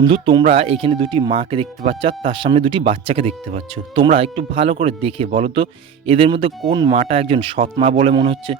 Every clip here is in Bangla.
বন্ধু, তোমরা এখানে দুটি মাকে দেখতে পাচ্ছ আর তার সামনে দুটি বাচ্চাকে দেখতে পাচ্ছ। তোমরা একটু ভালো করে দেখে বলো তো, এদের মধ্যে কোন মাটা একজন সৎ মা বলে মনে হচ্ছে?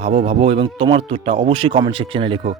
ভাবো ভাবো, এবং তোমার তোরটা অবশ্যই কমেন্ট সেকশনে লেখো।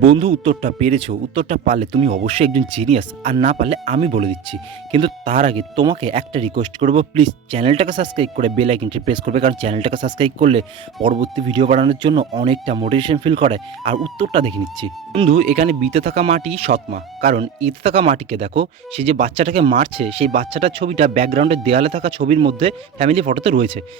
বন্ধু, উত্তরটা পেরেছ, উত্তরটা পারলে তুমি অবশ্যই একজন জিনিয়াস আর না পারলে আমি বলে দিচ্ছি। কিন্তু তার আগে তোমাকে একটা রিকোয়েস্ট করব প্লিজ চ্যানেলটাকে সাবস্ক্রাইব করে বেল আইকনটি প্রেস করবে, কারণ চ্যানেলটাকে সাবস্ক্রাইব করলে পরবর্তী ভিডিও বানানোর জন্য অনেকটা মোটিভেশন ফিল করে। আর উত্তরটা দেখে নিচ্ছি। বন্ধু, এখানে বিতে থাকা মাটি সৎমা, কারণ এতে থাকা মাটিকে দেখো, সে যে বাচ্চাটাকে মারছে, সেই বাচ্চাটার ছবিটা ব্যাকগ্রাউন্ডের দেওয়ালে থাকা ছবির মধ্যে ফ্যামিলি ফটোতে রয়েছে।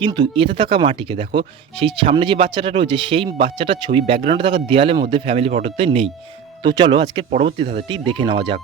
কিন্তু এতে থাকা মাটিকে দেখো, সেই সামনে যে বাচ্চাটা রয়েছে, সেই বাচ্চাটার ছবি ব্যাকগ্রাউন্ডে থাকা দেওয়ালের মধ্যে ফ্যামিলি ফটোতে নেই। তো চলো আজকের পরবর্তী ধাঁধাটি দেখে নেওয়া যাক।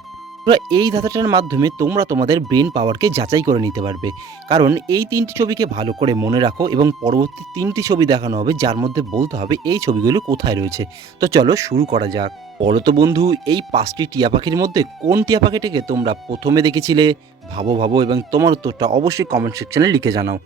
এই ধাঁধাটার মাধ্যমে তোমরা তোমাদের ব্রেন পাওয়ারকে যাচাই করে নিতে পারবে। কারণ এই তিনটি ছবিকে ভালো করে মনে রাখো এবং পরবর্তী তিনটি ছবি দেখানো হবে, যার মধ্যে বলতে হবে এই ছবিগুলো কোথায় রয়েছে। তো চলো শুরু করা যাক। বলো তো বন্ধু, এই পাঁচটি টিয়া পাখির মধ্যে কোন টিয়া পাখিটিকে তোমরা প্রথমে দেখেছিলে? ভাবো ভাবো এবং তোমার উত্তরটা অবশ্যই কমেন্ট সেকশনে লিখে জানাও।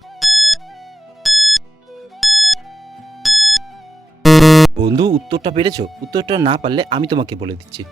বন্ধু, উত্তরটা পেরেছ? উত্তরটা না পারলে আমি তোমাকে বলে দিচ্ছি।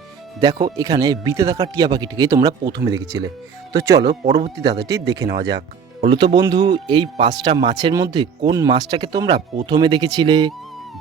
দেখো, এখানে বিতে থাকা টিয়া পাখিটিকেই তোমরা প্রথমে দেখেছিলে। তো চলো, পরবর্তী দাদাটি দেখে নেওয়া যাক। বলো তো বন্ধু, এই পাঁচটা মাছের মধ্যে কোন মাছটাকে তোমরা প্রথমে দেখেছিলে?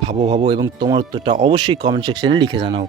ভাবো ভাবো, এবং তোমার উত্তরটা অবশ্যই কমেন্ট সেকশনে লিখে জানাও।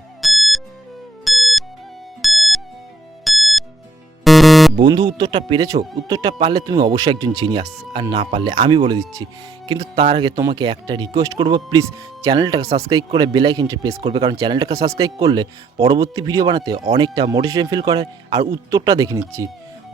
বন্ধু উত্তরটা পেরেছ? উত্তরটা পারলে তুমি অবশ্যই একজন জিনিয়াস আর না পারলে আমি বলে দিচ্ছি। কিন্তু তার আগে তোমাকে একটা রিকোয়েস্ট করব প্লিজ চ্যানেলটাকে সাবস্ক্রাইব করে বেলাইকনটি প্রেস করবে, কারণ চ্যানেলটাকে সাবস্ক্রাইব করলে পরবর্তী ভিডিও বানাতে অনেকটা মোটিভেশন ফিল করে। আর উত্তরটা দেখে নিচ্ছি।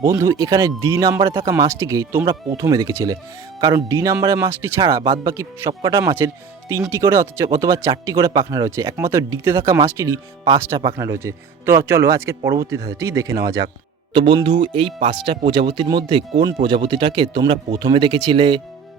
বন্ধু, এখানে ডি নাম্বারে থাকা মাছটিকেই তোমরা প্রথমে দেখেছিলে। কারণ ডি নাম্বারের মাছটি ছাড়া বাদবাকি সবকটা মাছের তিনটি করে অথবা চারটি করে পাখনা রয়েছে। একমাত্র ডিতে থাকা মাছটিরই পাঁচটা পাখনা রয়েছে। তো চলো আজকের পরবর্তী ধারাটি দেখে নেওয়া যাক। তো বন্ধু, এই পাঁচটা প্রজাপতির মধ্যে কোন প্রজাপতিটাকে তোমরা প্রথমে দেখেছিলে?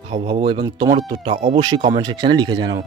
ভাবো ভাবো, এবং তোমার উত্তরটা অবশ্যই কমেন্ট সেকশনে লিখে জানাও।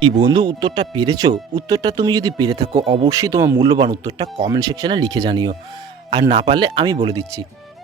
কি বন্ধু, উত্তরটা পেরেছ? উত্তরটা তুমি যদি পেরে থাকো, অবশ্যই তোমার মূল্যবান উত্তরটা কমেন্ট সেকশনে লিখে জানিও। আর না পারলে আমি বলে দিচ্ছি।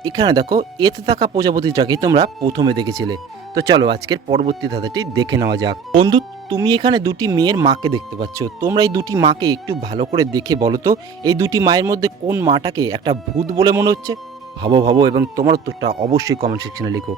এখানে দেখো, এতে থাকা প্রজাপতিটাকেই তোমরা প্রথমে দেখেছিলে। তো চলো আজকের পরবর্তী ধাঁধাটি দেখে নেওয়া যাক। বন্ধু, তুমি এখানে দুটি মেয়ের মাকে দেখতে পাচ্ছ। তোমরা এই দুটি মাকে একটু ভালো করে দেখে বলো তো, এই দুটি মায়ের মধ্যে কোন মাটাকে একটা ভূত বলে মনে হচ্ছে? ভাবো ভাবো, এবং তোমার উত্তরটা অবশ্যই কমেন্ট সেকশনে লিখো।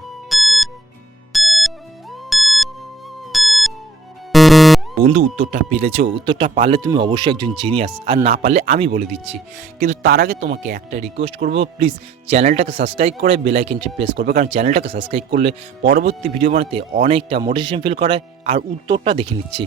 বন্ধু, উত্তরটা পেরেছ উত্তরটা পারলে তুমি অবশ্যই একজন জিনিয়াস আর না পারলে আমি বলে দিচ্ছি। কিন্তু তার আগে তোমাকে একটা রিকোয়েস্ট করব প্লিজ চ্যানেলটাকে সাবস্ক্রাইব করে বেলাইকনটি প্রেস করবে, কারণ চ্যানেলটাকে সাবস্ক্রাইব করলে পরবর্তী ভিডিও বানাতে অনেকটা মোটিভেশন ফিল করে। আর উত্তরটা দেখে নিচ্ছি।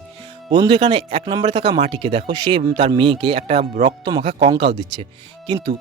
বন্ধু, এখানে এক নম্বরে থাকা মাটিকে দেখো, সে তার মেয়েকে একটা রক্ত মাখা কঙ্কাল দিচ্ছে। কিন্তু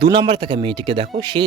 দু নম্বরে থাকা মেয়েটিকে দেখো, সে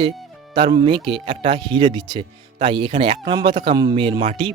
তার মেয়েকে একটা হিরে দিচ্ছে। তাই এখানে এক নম্বরে থাকা মেয়ের মাটি